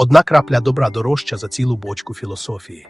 Одна крапля добра дорожча за цілу бочку філософії.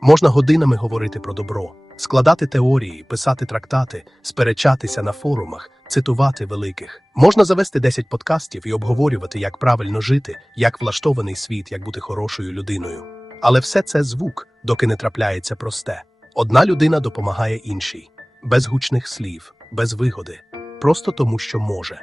Можна годинами говорити про добро, складати теорії, писати трактати, сперечатися на форумах, цитувати великих. Можна завести 10 подкастів і обговорювати, як правильно жити, як влаштований світ, як бути хорошою людиною. Але все це звук, доки не трапляється просте. Одна людина допомагає іншій, без гучних слів, без вигоди, просто тому, що може,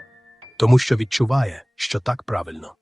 тому що відчуває, що так правильно.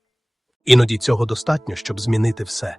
Іноді цього достатньо, щоб змінити все.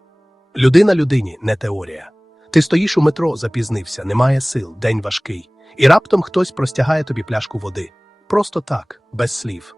Людина людині не теорія. Ти стоїш у метро, запізнився, немає сил, день важкий, і раптом хтось простягає тобі пляшку води. Просто так, без слів.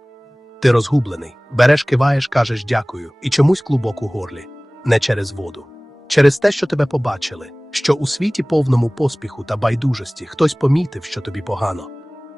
Ти розгублений, береш, киваєш, кажеш дякую, і чомусь клубок у горлі, не через воду. Через те, що тебе побачили, що у світі повному поспіху та байдужості хтось помітив, що тобі погано.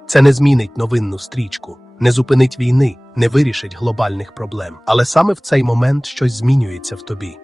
Це не змінить новинну стрічку, не зупинить війни, не вирішить глобальних проблем. Але саме в цей момент щось змінюється в тобі.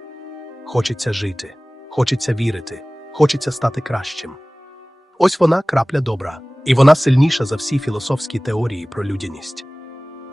Хочеться жити, хочеться вірити, хочеться стати кращим. Ось вона крапля добра, і вона сильніша за всі філософські теорії про людяність.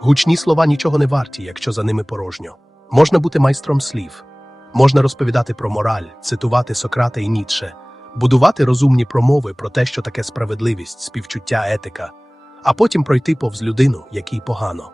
Гучні слова нічого не варті, якщо за ними порожньо. Можна бути майстром слів, можна розповідати про мораль, цитувати Сократа і Ніцше, будувати розумні промови про те, що таке справедливість, співчуття, етика, а потім пройти повз людину, якій погано.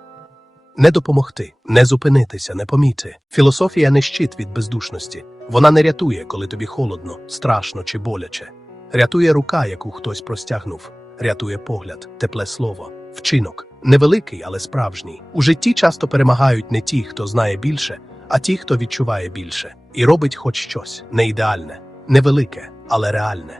Не допомогти, не зупинитися, не поміти. Філософія не щит від бездушності. Вона не рятує, коли тобі холодно, страшно чи боляче. Рятує рука, яку хтось простягнув, рятує погляд, тепле слово, вчинок. Невеликий, але справжній. У житті часто перемагають не ті, хто знає більше, а ті, хто відчуває більше, і робить хоч щось не ідеальне, невелике, але реальне.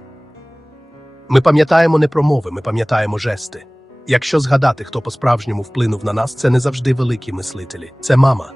Ми пам'ятаємо не промови, ми пам'ятаємо жести. Якщо згадати, хто по-справжньому вплинув на нас, це не завжди великі мислителі. Це мама,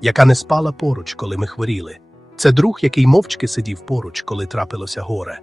яка не спала поруч, коли ми хворіли. Це друг, який мовчки сидів поруч, коли трапилося горе.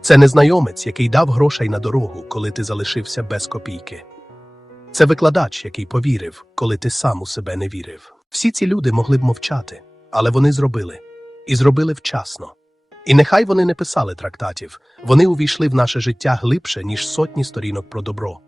Це незнайомець, який дав грошей на дорогу, коли ти залишився без копійки. Це викладач, який повірив, коли ти сам у себе не вірив. Всі ці люди могли б мовчати, але вони зробили. І зробили вчасно. І нехай вони не писали трактатів, вони увійшли в наше життя глибше, ніж сотні сторінок про добро,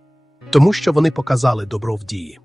тому що вони показали добро в дії.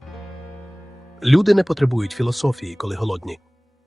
Люди не потребують філософії, коли голодні.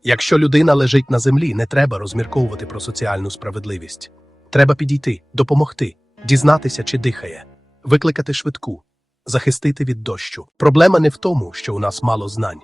Якщо людина лежить на землі, не треба розмірковувати про соціальну справедливість. Треба підійти, допомогти, дізнатися, чи дихає, викликати швидку, захистити від дощу. Проблема не в тому, що у нас мало знань.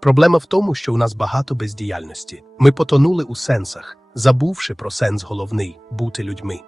Проблема в тому, що у нас багато бездіяльності. Ми потонули у сенсах, забувши про сенс головний бути людьми.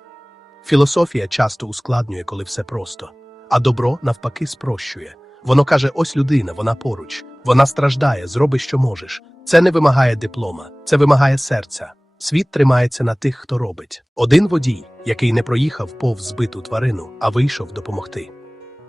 Філософія часто ускладнює, коли все просто, а добро навпаки спрощує. Воно каже: ось людина, вона поруч, вона страждає, зроби, що можеш. Це не вимагає диплома, це вимагає серця. Світ тримається на тих, хто робить. Один водій, який не проїхав повз збиту тварину, а вийшов допомогти.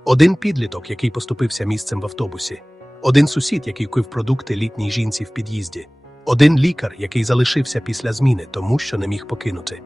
Один підліток, який поступився місцем в автобусі. Один сусід, який купив продукти літній жінці в під'їзді. Один лікар, який залишився після зміни, тому що не міг покинути.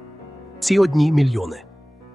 Ці одні мільйони.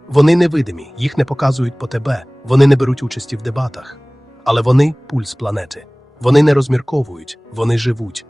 Вони невидимі, їх не показують по тебе, вони не беруть участі в дебатах. Але вони пульс планети. Вони не розмірковують, вони живуть.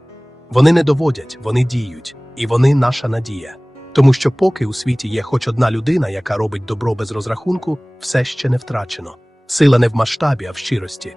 Вони не доводять, вони діють, і вони наша надія. Тому що поки у світі є хоч одна людина, яка робить добро без розрахунку, все ще не втрачено. Сила не в масштабі, а в щирості.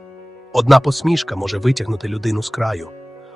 Одна посмішка може витягнути людину з краю,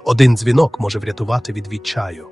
один дзвінок може врятувати від відчаю.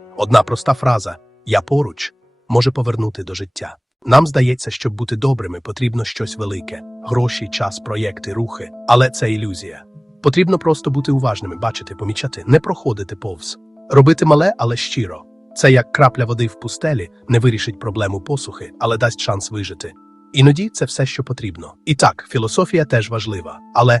Одна проста фраза Я поруч може повернути до життя. Нам здається, щоб бути добрими, потрібно щось велике гроші, час, проєкти, рухи. Але це ілюзія. Потрібно просто бути уважними, бачити, помічати, не проходити повз, робити мале, але щиро. Це як крапля води в пустелі не вирішить проблему посухи, але дасть шанс вижити. Іноді це все, що потрібно. І так, філософія теж важлива, але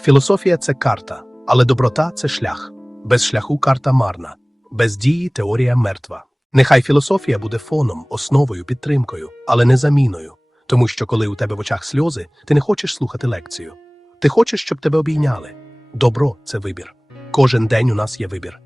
філософія це карта, але доброта це шлях. Без шляху карта марна, без дії теорія мертва. Нехай філософія буде фоном, основою, підтримкою, але не заміною. Тому що коли у тебе в очах сльози, ти не хочеш слухати лекцію. Ти хочеш, щоб тебе обійняли. Добро це вибір. Кожен день у нас є вибір.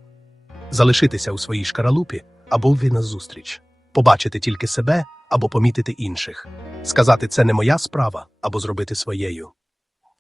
Залишитися у своїй шкаралупі або на зустріч, побачити тільки себе або помітити інших, сказати це не моя справа або зробити своєю.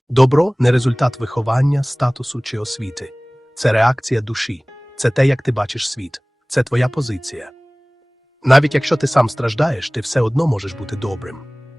Добро не результат виховання, статусу чи освіти. Це реакція душі, це те, як ти бачиш світ, це твоя позиція. Навіть якщо ти сам страждаєш, ти все одно можеш бути добрим,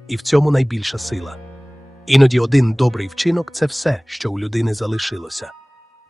і в цьому найбільша сила. Іноді один добрий вчинок це все, що у людини залишилося.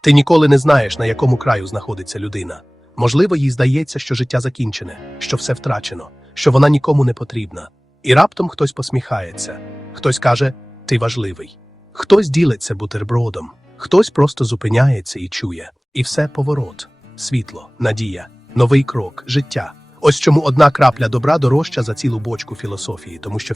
Ти ніколи не знаєш, на якому краю знаходиться людина. Можливо, їй здається, що життя закінчене, що все втрачено, що вона нікому не потрібна. І раптом хтось посміхається, хтось каже: Ти важливий. Хтось ділиться бутербродом, хтось просто зупиняється і чує. І все поворот, світло, надія, новий крок, життя. Ось чому одна крапля добра дорожча за цілу бочку філософії, тому що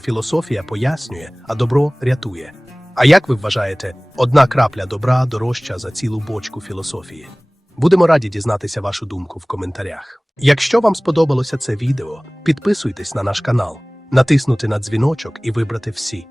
філософія пояснює, а добро рятує. А як ви вважаєте, одна крапля добра дорожча за цілу бочку філософії? Будемо раді дізнатися вашу думку в коментарях. Якщо вам сподобалося це відео, підписуйтесь на наш канал, натиснути на дзвіночок і вибрати всі.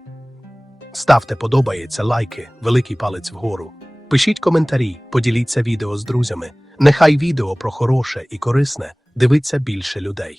Ставте подобається, лайки, великий палець вгору. Пишіть коментарі, поділіться відео з друзями. Нехай відео про хороше і корисне дивиться більше людей.